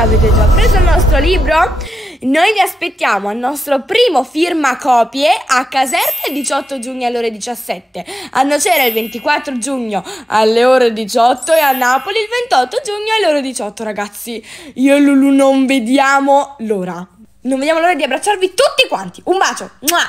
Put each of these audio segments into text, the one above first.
Avete già preso il nostro libro? Noi vi aspettiamo al nostro primo firma copie a Caserta il 18 giugno alle ore 17, a Nocera il 24 giugno alle ore 18 e a Napoli il 28 giugno alle ore 18 ragazzi. Io e Lulu non vediamo l'ora. Non vediamo l'ora di abbracciarvi tutti quanti. Un bacio. Mua!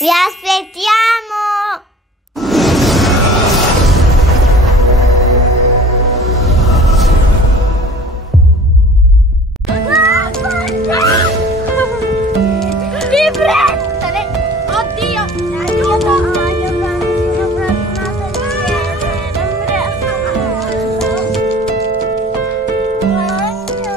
Vi aspettiamo!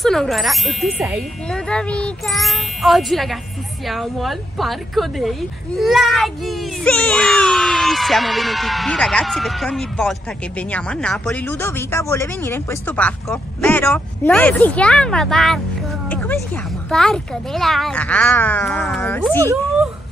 Sono Aurora e tu sei? Ludovica! Oggi ragazzi siamo al parco dei Laghi! Sì! Siamo venuti qui ragazzi perché ogni volta che veniamo a Napoli Ludovica vuole venire in questo parco, vero? Non Vero? si chiama parco! E come si chiama? Parco dei laghi! Ah, Lulu! sì.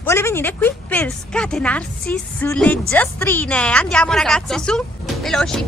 Vuole venire qui per scatenarsi sulle giostrine. Andiamo Esatto. ragazze, su, veloci.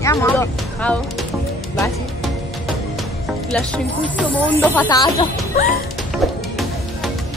Andiamo. Ciao. Baci. Ti lascio in questo mondo fatato.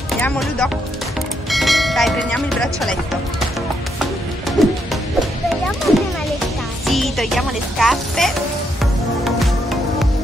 Andiamo Ludo. Dai, prendiamo il braccialetto. Togliamo prima le scarpe. Sì, togliamo le scarpe.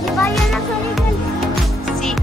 Ti vogliono quelli Sì.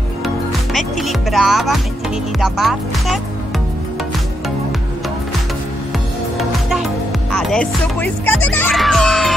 Mettili brava, mettili lì da parte. Dai, adesso puoi scatenarti!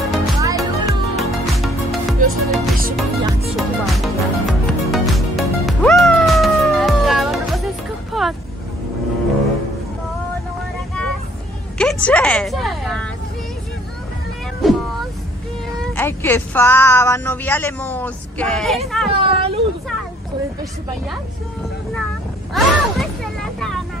Le mosche. Ah. Salto! Sono il pesce pagliaccio? No! Oh, questa è la tana!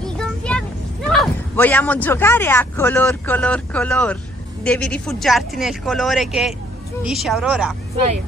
I gonfiabili! No! Vogliamo giocare a color, color, color? Devi rifugiarti nel colore che dice Aurora. Vai.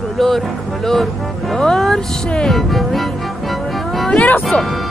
Color, color, color, scelgo il colore rosso.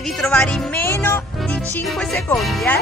Devi trovare in meno di 5 secondi, eh?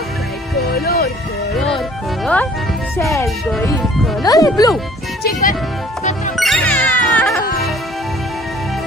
Color, color, color, scelgo il colore blu. 5, 4,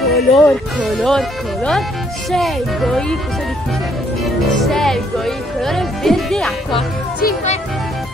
Color, color, color, scelgo il cosa difficile. Scelgo il colore verde acqua. 5,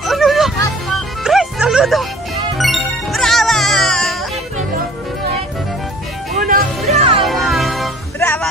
Oh, Ludo! Presto, Ludo!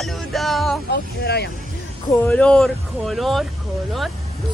Ludo! Ok, raga. Color, color, color.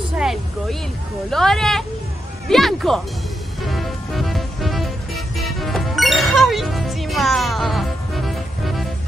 Scelgo il colore bianco. Bravissima!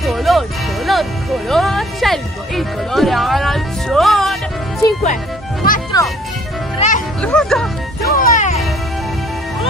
Color, color, color. Scelgo il colore arancione. 5, 4, 3, Ludo! 2, 1.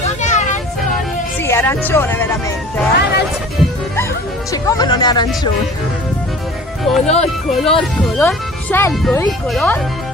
Non è arancione. Sì, arancione veramente, eh? Arancione. Cioè, come non è arancione? Color, color, color. Scelgo il colore.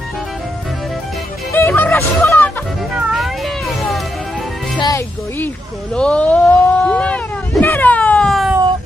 Devi fare una scivolata. No, nero! Scelgo il colore Nero. nero.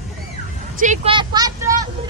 5, 4, 3,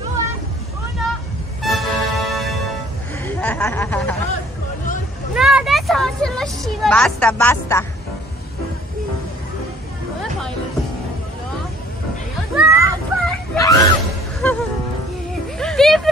2, 1. No, adesso lo scivolo! Basta, basta.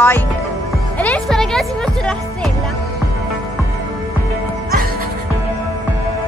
Vai. Adesso ragazzi faccio la stella.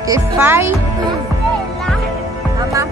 Che fai? La stella. Mamma.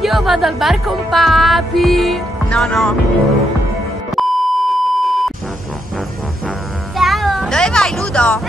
Io vado al bar con papi. No, no. Ciao. Dove vai, Ludo?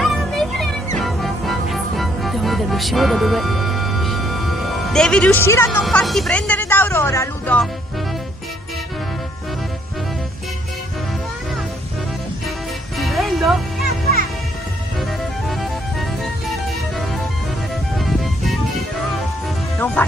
Devo vedere da dove. Devi riuscire a non farti prendere da Aurora, Ludo.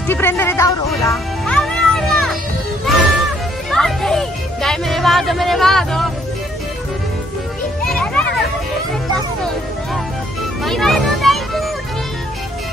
Farti prendere da Aurora. Aurora! No! Morti! Dai, me ne vado, me ne vado. Mi vedo dai buchi!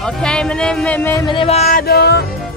Ok, me ne, me, me- me ne vado.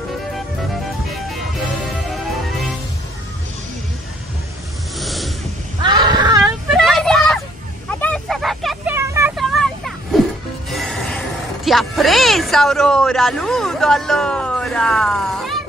Ha presa Aurora, Ludo allora.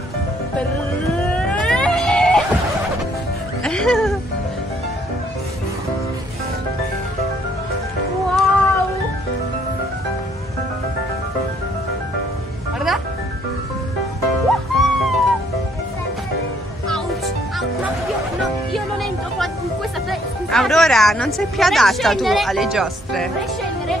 Aurora, non sei più Vorrei adatta tu alle giostre. Vorrei scendere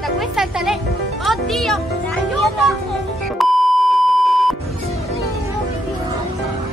da questa alta lei. Oddio! Aiuto!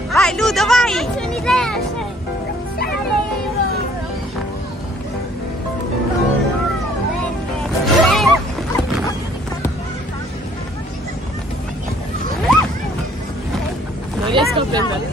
Vai Ludo, vai! C'è un'idea, c'è. Non riesco a prendere.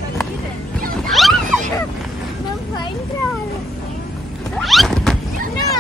Non puoi entrare. No!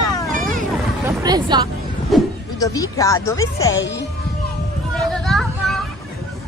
L'ho presa. Dove sei? Ti vedo dopo.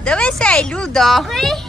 Dove sei Ludo? Qui.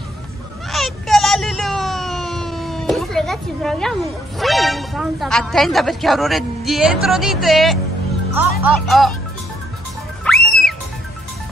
Eccola Lulu! Adesso ragazzi proviamo. Sì, Attenta perché Aurora è dietro di te. Oh oh oh.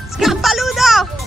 Scappa Ludo!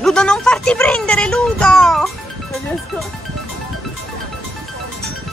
Ludo non farti prendere Ludo!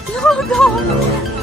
Ludo!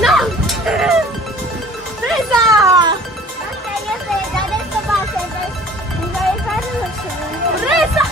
No! Presa! Ok, io sei adesso basta. Vuoi fare lo scemo? Presa!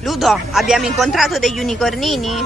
Ludo, abbiamo incontrato degli unicornini?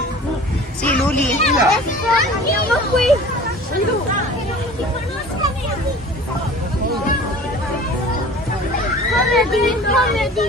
Sì, Luli? Adesso andiamo qui. Corredi, corredi,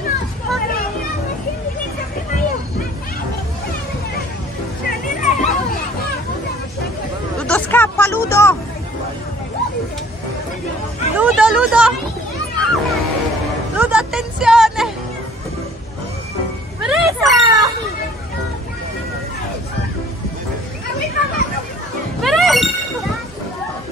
Ludo scappa, Ludo! Ludo, Ludo! Ludo, attenzione! Presa!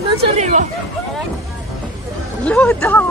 Non ci arrivo. Ludo!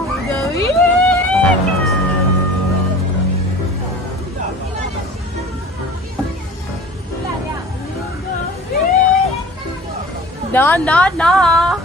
No, no, no.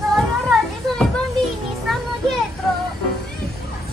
Allora, ci sono i bambini, stanno dietro.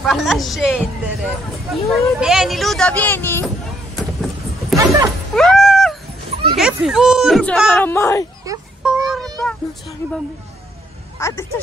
Falla scendere! Vieni, Ludo, vieni! Ah! Che Non ce la farò furba! mai. Che furba! Non ce l'ho i bambini. Ha detto...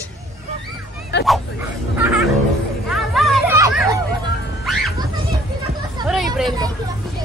Ora li prendo.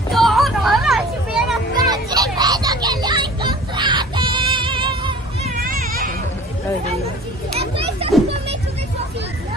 No, no, no, ci vedo che le ho incontrate. E questo è il scommetto del suo figlio.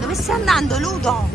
Dove stai andando, Ludo?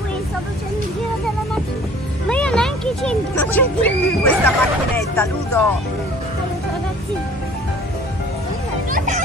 Qui sto facendo il giro della macchina. Ma io neanche c'entro. Non c'è più in questa macchinetta, Ludo! Aiuto, ragazzi.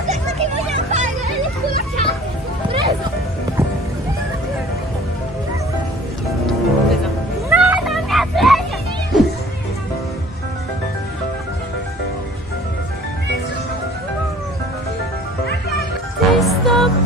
Cosa che voglio fare, le sculacciate. Preso.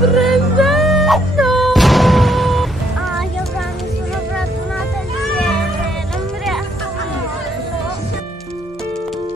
orrendo! Ah, io mi sono radunata ieri, non riesco a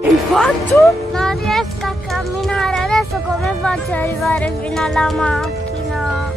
Il fatto? Non riesco a camminare, adesso come faccio ad arrivare fino alla macchina?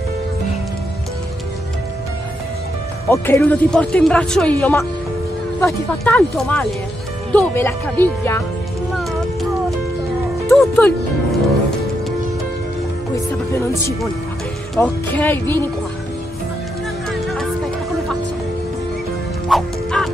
Ok Ludo ti porto in braccio io, ma, ma ti fa tanto male? Dove? La caviglia? No, tutto. Tutto il... Questa proprio non ci vuole. Ok, vieni qua. Aspetta, come faccio? Ah, ah.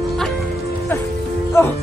Oh,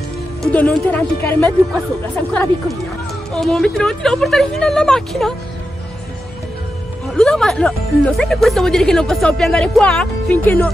Ludo, non ti arrampicare mai più qua sopra, sei ancora piccolina. Oh, mamma, mi devo, ti devo portare fino alla macchina. Oh, Ludo, ma lo, lo sai che questo vuol dire che non possiamo più andare qua? Finché non...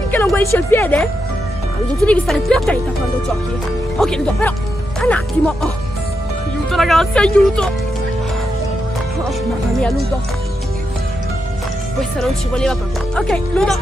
Finché non guarisce il piede? Ah, Ludo, tu devi stare più attenta quando giochi. Ok, Ludo, però... Un attimo. Oh, aiuto, ragazzi, aiuto. Oh, mamma mia, Ludo. Questa non ci voleva proprio. Ok, Ludo.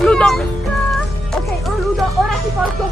Ludo. Ok, oh Ludo, ora ti porto.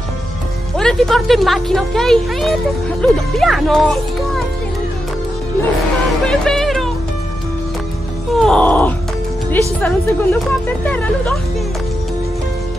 Ora ti porto in macchina, ok? Aiuto. Ludo, piano. Le scarpe, è vero. Oh. Riesci a stare un secondo qua per terra, Ludo?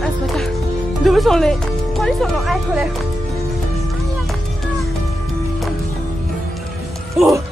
Aspetta. Dove sono le... Quali sono? Eccole. Oh.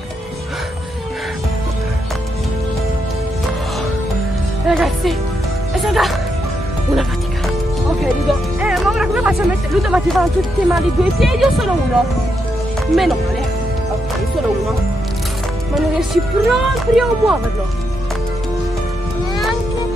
Ragazzi, è stata una fatica. Ok, Ludo. Eh, ma ora come faccio a mettere? Ludo, ma ti fanno tutti male i due piedi o solo uno? Meno male. Ok, solo uno. Ma non riesci proprio a muoverlo. Neanche,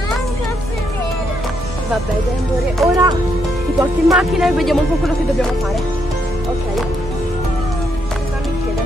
neanche a sedere. Vabbè, dai, amore. Ora ti porto in macchina e vediamo un po' quello che dobbiamo fare. Ok. Dammi il piede.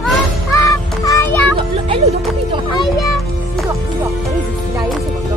Ah, ah, aia. Lo- è Ludo, capito? Aia. Dai, un secondo.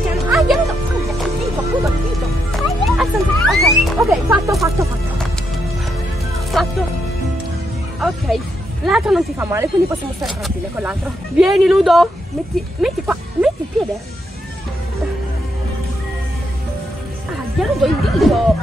Piano. Ah, è finito, Ludo, è finito. Aspetta, ok, fatto, fatto, fatto. Ok, l'altro non ti fa male, quindi possiamo stare tranquille con l'altro. Vieni, Ludo. Metti, metti qua, metti il piede. Ah, Ludo, il dito.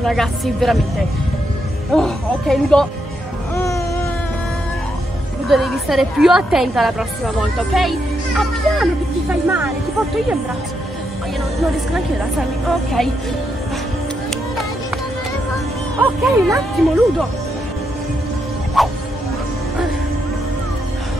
Ragazzi, veramente. Oh, ok, Ludo. Devi stare più attenta la prossima volta, ok? Ah, piano che ti fai male, ti porto io in braccio. Ma io non, non riesco neanche ad alzarmi. Ok. Ok, un attimo, Ludo.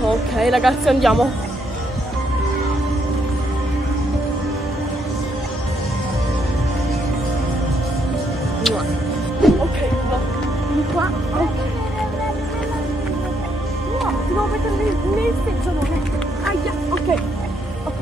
Ok, ragazzi, andiamo. Ok, qua. Nel, nel seggiolone. Aia, ok. Ok.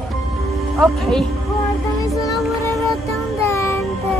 Ok. Guarda, mi sono pure rotto un dente.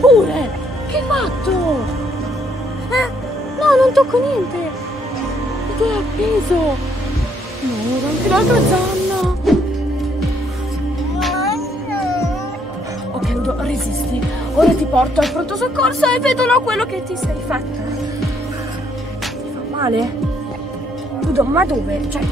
Pure! Che hai fatto? Eh? No, non tocco niente. Ti è appeso. No, anche l'altra zanna. Ok, resisti. Ora ti porto al pronto soccorso e vedono quello che ti sei fatta. Male? Ma dove? Cioè,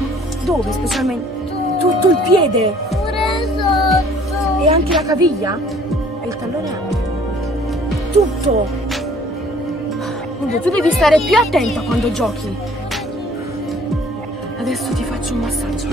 dove specialmente? Tutto il piede Pure sotto. e anche la caviglia e il tallone anche. Tutto. Ludo, tu devi stare più attenta quando giochi. Adesso ti faccio un massaggio.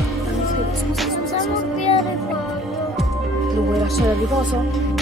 Scusa, scusa, scusa. Lo vuoi lasciare a riposo?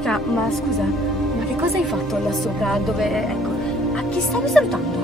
Dovica, ma scusa, ma che cosa hai fatto là sopra? Dove, ecco, a chi stavi salutando?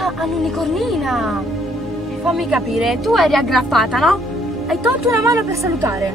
Ah, all'unicornina! E fammi capire, tu eri aggrappata, no? Hai tolto una mano per salutare.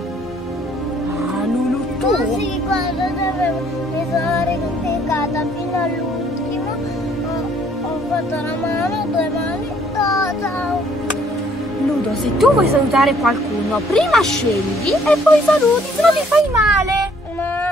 Ah, Lulu, tu? Oh sì, quando sapevo, mi sono ricomplicata fino all'ultimo. Ho, ho fatto una mano, due mani. Ciao, ciao. Ludo, se tu vuoi salutare qualcuno, prima scendi e poi saluti, se no ti fai male. Ma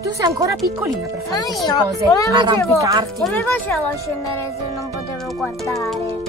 Tu sei ancora piccolina per fare ma queste io cose, come arrampicarti. come facevo a scendere se non potevo guardare?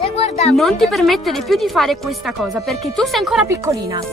Se guardavo, Non ti permettere più di fare questa cosa perché tu sei ancora piccolina. se,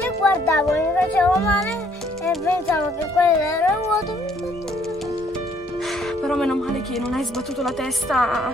se guardavo mi facevo male e pensavo che quello era vuoto. mi Però meno male che non hai sbattuto la testa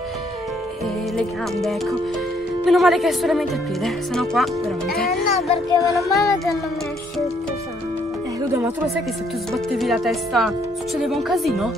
e le gambe, ecco. Meno male che è solamente il piede, sennò qua veramente. Eh no, perché meno male che non mi è asciutto sangue. Eh, Ludo, ma tu lo sai che se tu sbattevi la testa succedeva un casino?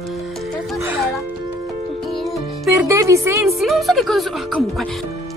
E? Il- Perdevi i sensi, non so che cosa. ah, Comunque,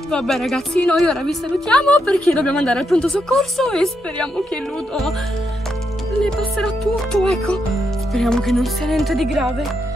vabbè ragazzi, noi ora vi salutiamo perché dobbiamo andare al pronto soccorso e speriamo che Ludo le passerà tutto, ecco. Speriamo che non sia niente di grave.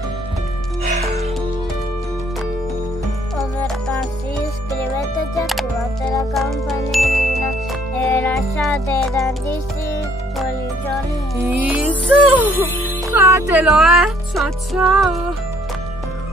Attivate la campanellina e lasciate tantissimi pollicioni. In su, fatelo, eh. Ciao ciao.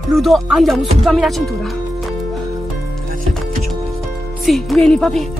Ludo, andiamo su, dammi la cintura. Sì, vieni papi.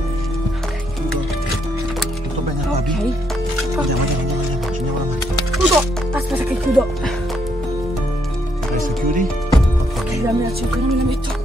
Tutto bene, papi? Ok. Andiamo, andiamo, andiamo, andiamo, macchina. Ludo, aspetta che chiudo. Adesso chiudi. Ok, dammi la cintura, me la metto.